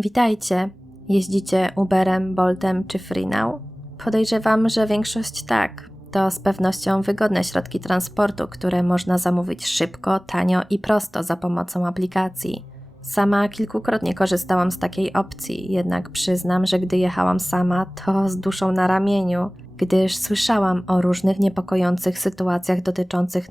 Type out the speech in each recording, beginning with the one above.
Witajcie. Jeździcie Uberem, Boltem czy Freenow? Podejrzewam, że większość tak. To z pewnością wygodne środki transportu, które można zamówić szybko, tanio i prosto za pomocą aplikacji. Sama kilkukrotnie korzystałam z takiej opcji, jednak przyznam, że gdy jechałam sama, to z duszą na ramieniu, gdyż słyszałam o różnych niepokojących sytuacjach dotyczących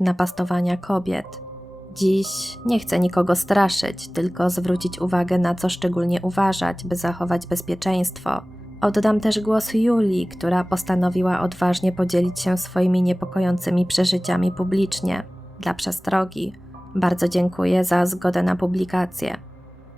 napastowania kobiet. Dziś nie chcę nikogo straszyć, tylko zwrócić uwagę na co szczególnie uważać, by zachować bezpieczeństwo. Oddam też głos Julii, która postanowiła odważnie podzielić się swoimi niepokojącymi przeżyciami publicznie, dla przestrogi. Bardzo dziękuję za zgodę na publikację.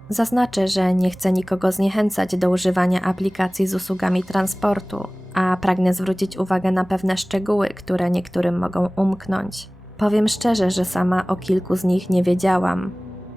Zaznaczę, że nie chcę nikogo zniechęcać do używania aplikacji z usługami transportu, a pragnę zwrócić uwagę na pewne szczegóły, które niektórym mogą umknąć. Powiem szczerze, że sama o kilku z nich nie wiedziałam.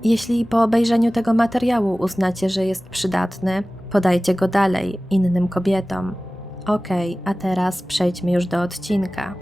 Jeśli po obejrzeniu tego materiału uznacie, że jest przydatny, podajcie go dalej innym kobietom. Okej, a teraz przejdźmy już do odcinka.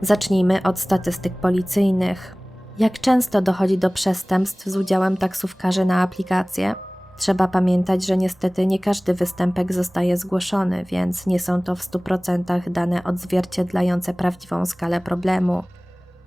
Zacznijmy od statystyk policyjnych. Jak często dochodzi do przestępstw z udziałem taksówkarzy na aplikację? Trzeba pamiętać, że niestety nie każdy występek zostaje zgłoszony, więc nie są to w 100% dane odzwierciedlające prawdziwą skalę problemu.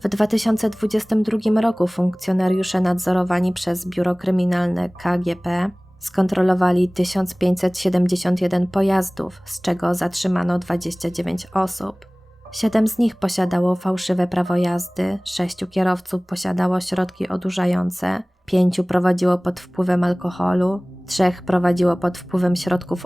W 2022 roku funkcjonariusze nadzorowani przez Biuro Kryminalne KGP skontrolowali 1571 pojazdów, z czego zatrzymano 29 osób. Siedem z nich posiadało fałszywe prawo jazdy, sześciu kierowców posiadało środki odurzające, pięciu prowadziło pod wpływem alkoholu, trzech prowadziło pod wpływem środków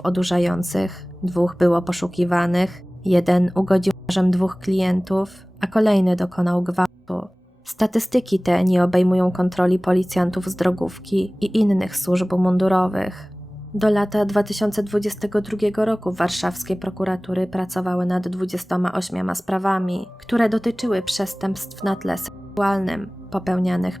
odurzających, dwóch było poszukiwanych, jeden ugodził nożem dwóch klientów, a kolejny dokonał gwałtu. Statystyki te nie obejmują kontroli policjantów z drogówki i innych służb mundurowych. Do lata 2022 roku warszawskie prokuratury pracowały nad 28 sprawami, które dotyczyły przestępstw na tle seksualnym popełnianych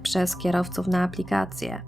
przez kierowców na aplikacje.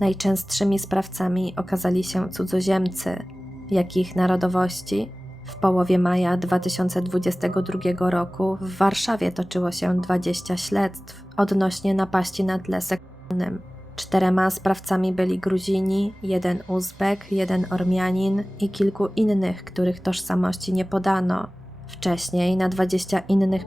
Najczęstszymi sprawcami okazali się cudzoziemcy, jakich narodowości w połowie maja 2022 roku w Warszawie toczyło się 20 śledztw odnośnie napaści na tle seksualnym. Czterema sprawcami byli Gruzini, jeden Uzbek, jeden Ormianin i kilku innych, których tożsamości nie podano. Wcześniej, na 20 innych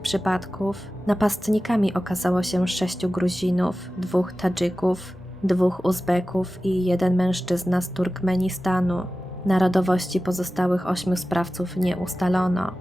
przypadków, napastnikami okazało się sześciu Gruzinów, dwóch Tadżyków, dwóch Uzbeków i jeden mężczyzna z Turkmenistanu. Narodowości pozostałych ośmiu sprawców nie ustalono.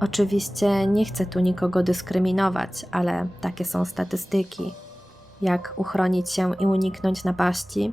Oczywiście nie chcę tu nikogo dyskryminować, ale takie są statystyki. Jak uchronić się i uniknąć napaści?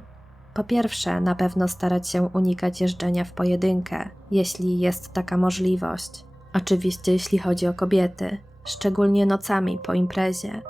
Po pierwsze, na pewno starać się unikać jeżdżenia w pojedynkę, jeśli jest taka możliwość. Oczywiście, jeśli chodzi o kobiety, szczególnie nocami po imprezie.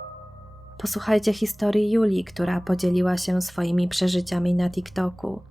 Posłuchajcie historii Julii, która podzieliła się swoimi przeżyciami na TikToku.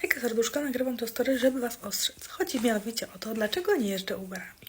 Hejka serduszka, nagrywam to story, żeby Was ostrzec. Chodzi mianowicie o to, dlaczego nie jeżdżę Uberami.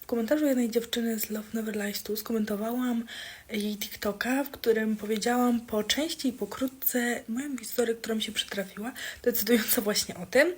W komentarzu jednej dziewczyny z Love Never Lies Tu skomentowałam jej TikToka, w którym powiedziałam po części i pokrótce moją historię, która mi się przytrafiła, decydująco właśnie o tym,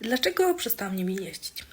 dlaczego przestałam nimi jeździć.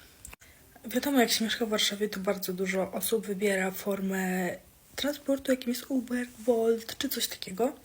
Wiadomo, jak się mieszka w Warszawie, to bardzo dużo osób wybiera formę transportu, jakim jest Uber, Bolt czy coś takiego.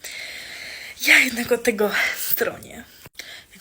Ja jednak od tego stronie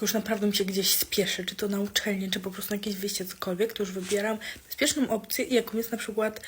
już naprawdę mi się gdzieś spieszy, czy to na uczelnię, czy po prostu na jakieś wyjście, cokolwiek, to już wybieram bezpieczną opcję, jaką jest na przykład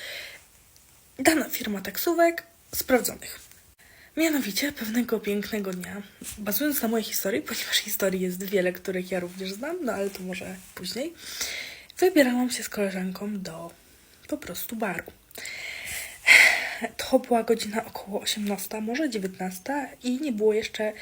dana firma taksówek sprawdzonych. Mianowicie pewnego pięknego dnia, bazując na mojej historii, ponieważ historii jest wiele, których ja również znam, no ale to może później, wybierałam się z koleżanką do po prostu baru. To była godzina około 18, może 19 i nie było jeszcze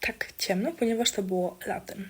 tak ciemno, ponieważ to było latem.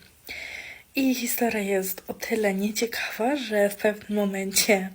I historia jest o tyle nieciekawa, że w pewnym momencie,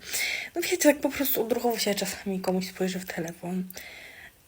no wiecie, tak po prostu odruchowo się czasami komuś spojrzy w telefon.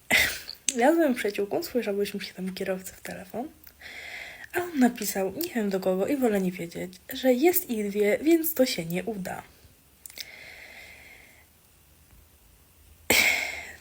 Ja z moją przyjaciółką spojrzałyśmy się tam kierowcy w telefon, a on napisał, nie wiem do kogo i wolę nie wiedzieć, że jest ich dwie, więc to się nie uda.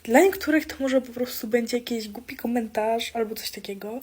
Dla niektórych to może po prostu będzie jakiś głupi komentarz albo coś takiego.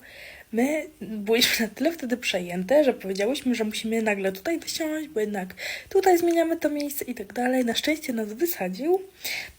My byliśmy na tyle wtedy przejęte, że powiedziałyśmy, że musimy nagle tutaj wysiąść, bo jednak tutaj zmieniamy to miejsce i tak dalej. Na szczęście nas wysadził.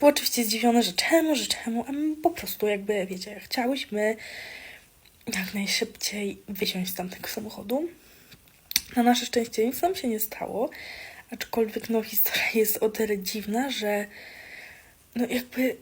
Był oczywiście zdziwiony, że czemu, że czemu, a my po prostu jakby, wiecie, chciałyśmy jak najszybciej wysiąść z tamtego samochodu. Na nasze szczęście nic nam się nie stało, aczkolwiek no historia jest o tyle dziwna, że no jakby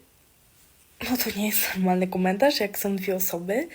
no to nie jest normalny komentarz, jak są dwie osoby.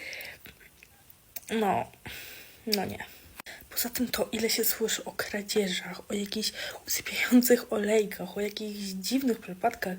No, no nie. Poza tym to, ile się słyszy o kradzieżach, o jakichś usypiających olejkach, o jakichś dziwnych przypadkach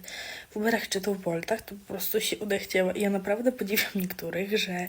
w Uberach czy to w Boltach, to po prostu się odechciała. I ja naprawdę podziwiam niektórych, że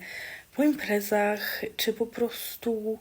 po imprezach, czy po prostu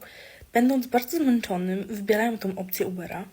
będąc bardzo zmęczonym, wybierają tą opcję Ubera.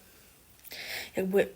Jakby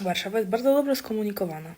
Warszawa jest bardzo dobrze skomunikowana.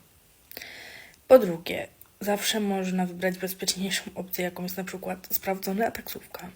Po drugie, zawsze można wybrać bezpieczniejszą opcję, jaką jest na przykład sprawdzona taksówka.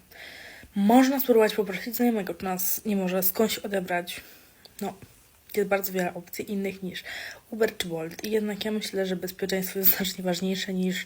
Można spróbować poprosić znajomego, czy nas nie może skądś odebrać. No, jest bardzo wiele opcji innych niż Uber czy Bolt. I jednak ja myślę, że bezpieczeństwo jest znacznie ważniejsze niż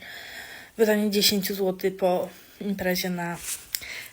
wydanie 10 zł po imprezie na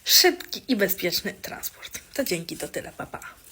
szybki i bezpieczny transport. To dzięki, to tyle, papa. Pa.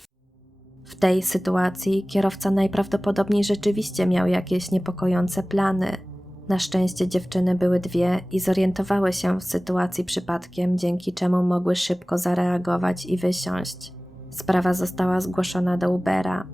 W tej sytuacji kierowca najprawdopodobniej rzeczywiście miał jakieś niepokojące plany. Na szczęście dziewczyny były dwie i zorientowały się w sytuacji przypadkiem, dzięki czemu mogły szybko zareagować i wysiąść. Sprawa została zgłoszona do Ubera.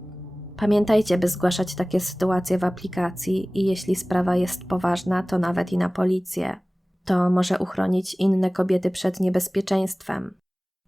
Pamiętajcie, by zgłaszać takie sytuacje w aplikacji i jeśli sprawa jest poważna, to nawet i na policję. To może uchronić inne kobiety przed niebezpieczeństwem.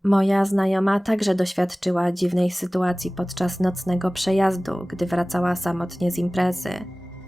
Moja znajoma także doświadczyła dziwnej sytuacji podczas nocnego przejazdu, gdy wracała samotnie z imprezy.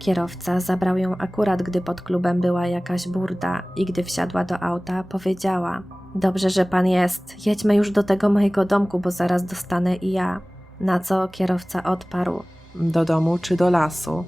Kierowca zabrał ją akurat, gdy pod klubem była jakaś burda i gdy wsiadła do auta, powiedziała: Dobrze, że pan jest, jedźmy już do tego mojego domku, bo zaraz dostanę i ja. Na co kierowca odparł: Do domu czy do lasu?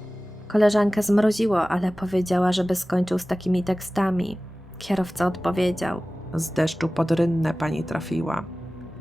Koleżankę zmroziło, ale powiedziała, żeby skończył z takimi tekstami. Kierowca odpowiedział: Z deszczu pod rynnę pani trafiła.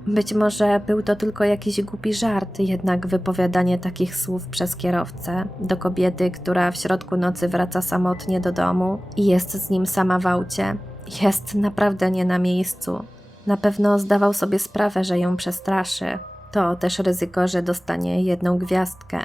Być może był to tylko jakiś głupi żart, jednak wypowiadanie takich słów przez kierowcę do kobiety, która w środku nocy wraca samotnie do domu i jest z nim sama w aucie, jest naprawdę nie na miejscu. Na pewno zdawał sobie sprawę, że ją przestraszy. To też ryzyko, że dostanie jedną gwiazdkę.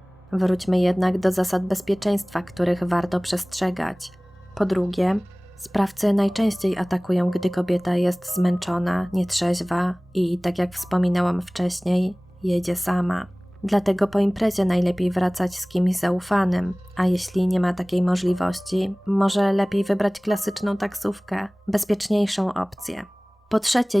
Wróćmy jednak do zasad bezpieczeństwa, których warto przestrzegać. Po drugie, Sprawcy najczęściej atakują, gdy kobieta jest zmęczona, nietrzeźwa i, tak jak wspominałam wcześniej, jedzie sama. Dlatego po imprezie najlepiej wracać z kimś zaufanym, a jeśli nie ma takiej możliwości, może lepiej wybrać klasyczną taksówkę, bezpieczniejszą opcję. Po trzecie,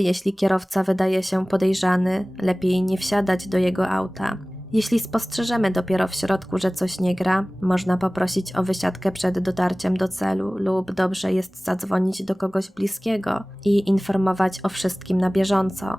jeśli kierowca wydaje się podejrzany, lepiej nie wsiadać do jego auta, jeśli spostrzeżemy dopiero w środku, że coś nie gra, można poprosić o wysiadkę przed dotarciem do celu, lub dobrze jest zadzwonić do kogoś bliskiego i informować o wszystkim na bieżąco.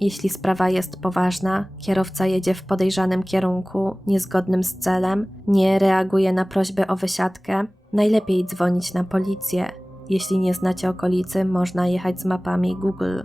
Jeśli sprawa jest poważna, kierowca jedzie w podejrzanym kierunku, niezgodnym z celem, nie reaguje na prośbę o wysiadkę, najlepiej dzwonić na policję. Jeśli nie znacie okolicy, można jechać z mapami Google.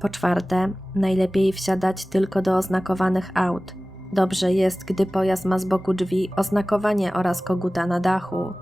Po czwarte, najlepiej wsiadać tylko do oznakowanych aut Dobrze jest, gdy pojazd ma z boku drzwi oznakowanie oraz koguta na dachu.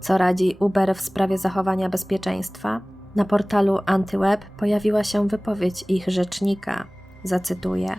Co radzi Uber w sprawie zachowania bezpieczeństwa? Na portalu AntyWeb pojawiła się wypowiedź ich rzecznika. Zacytuję: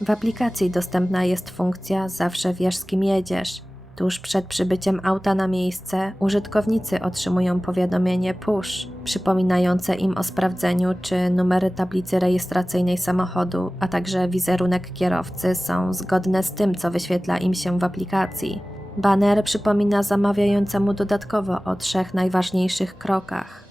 W aplikacji dostępna jest funkcja Zawsze wiesz, z kim jedziesz. Tuż przed przybyciem auta na miejsce użytkownicy otrzymują powiadomienie push, przypominające im o sprawdzeniu, czy numery tablicy rejestracyjnej samochodu, a także wizerunek kierowcy są zgodne z tym, co wyświetla im się w aplikacji. Banner przypomina zamawiającemu dodatkowo o trzech najważniejszych krokach.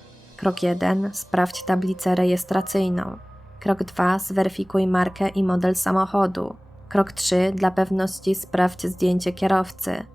Krok 1. Sprawdź tablicę rejestracyjną. Krok 2. Zweryfikuj markę i model samochodu. Krok 3. Dla pewności sprawdź zdjęcie kierowcy.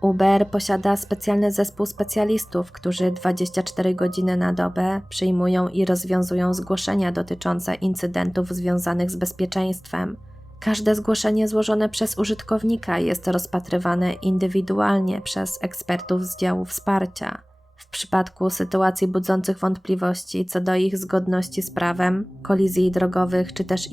Uber posiada specjalny zespół specjalistów, którzy 24 godziny na dobę przyjmują i rozwiązują zgłoszenia dotyczące incydentów związanych z bezpieczeństwem. Każde zgłoszenie złożone przez użytkownika jest rozpatrywane indywidualnie przez ekspertów z działu wsparcia. W przypadku sytuacji budzących wątpliwości co do ich zgodności z prawem, kolizji drogowych czy też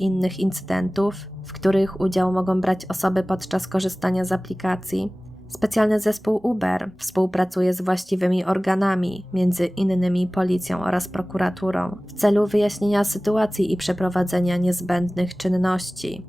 innych incydentów, w których udział mogą brać osoby podczas korzystania z aplikacji, Specjalny zespół Uber współpracuje z właściwymi organami, między innymi policją oraz prokuraturą, w celu wyjaśnienia sytuacji i przeprowadzenia niezbędnych czynności.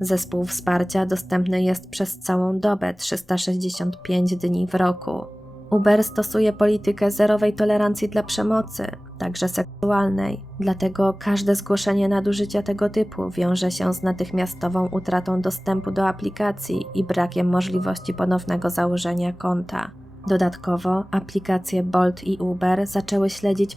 Zespół wsparcia dostępny jest przez całą dobę 365 dni w roku. Uber stosuje politykę zerowej tolerancji dla przemocy, także seksualnej. Dlatego każde zgłoszenie nadużycia tego typu wiąże się z natychmiastową utratą dostępu do aplikacji i brakiem możliwości ponownego założenia konta. Dodatkowo aplikacje Bolt i Uber zaczęły śledzić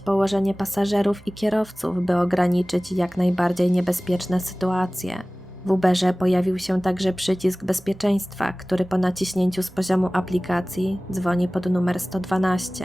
położenie pasażerów i kierowców, by ograniczyć jak najbardziej niebezpieczne sytuacje. W Uberze pojawił się także przycisk bezpieczeństwa, który po naciśnięciu z poziomu aplikacji dzwoni pod numer 112.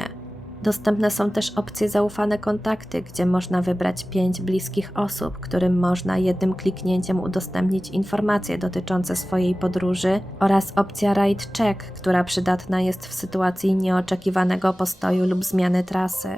Dostępne są też opcje zaufane kontakty, gdzie można wybrać pięć bliskich osób, którym można jednym kliknięciem udostępnić informacje dotyczące swojej podróży oraz opcja Ride Check, która przydatna jest w sytuacji nieoczekiwanego postoju lub zmiany trasy.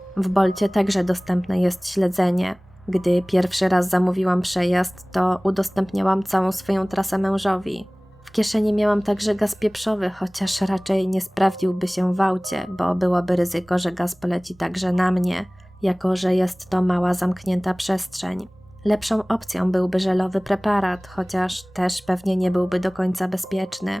W Bolcie także dostępne jest śledzenie. Gdy pierwszy raz zamówiłam przejazd, to udostępniałam całą swoją trasę mężowi. W kieszeni miałam także gaz pieprzowy, chociaż raczej nie sprawdziłby się w aucie, bo byłoby ryzyko, że gaz poleci także na mnie, jako że jest to mała zamknięta przestrzeń. Lepszą opcją byłby żelowy preparat, chociaż też pewnie nie byłby do końca bezpieczny,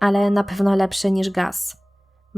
ale na pewno lepszy niż gaz.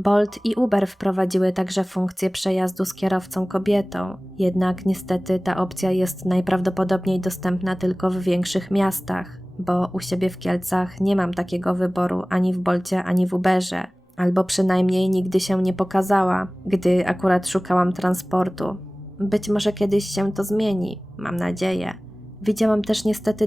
Bolt i Uber wprowadziły także funkcję przejazdu z kierowcą kobietą, jednak niestety ta opcja jest najprawdopodobniej dostępna tylko w większych miastach, bo u siebie w Kielcach nie mam takiego wyboru ani w Bolcie, ani w Uberze, albo przynajmniej nigdy się nie pokazała, gdy akurat szukałam transportu. Być może kiedyś się to zmieni, mam nadzieję. Widziałam też niestety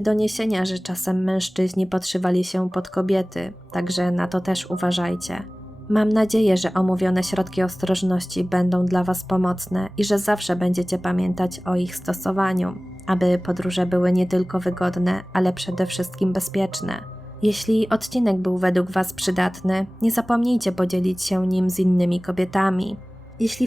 doniesienia, że czasem mężczyźni podszywali się pod kobiety, także na to też uważajcie. Mam nadzieję, że omówione środki ostrożności będą dla Was pomocne i że zawsze będziecie pamiętać o ich stosowaniu, aby podróże były nie tylko wygodne, ale przede wszystkim bezpieczne. Jeśli odcinek był według Was przydatny, nie zapomnijcie podzielić się nim z innymi kobietami. Jeśli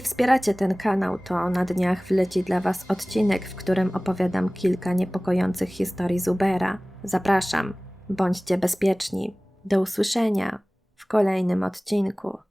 wspieracie ten kanał, to na dniach wleci dla Was odcinek, w którym opowiadam kilka niepokojących historii z Ubera. Zapraszam, bądźcie bezpieczni. Do usłyszenia w kolejnym odcinku.